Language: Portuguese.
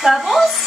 Tá bubbles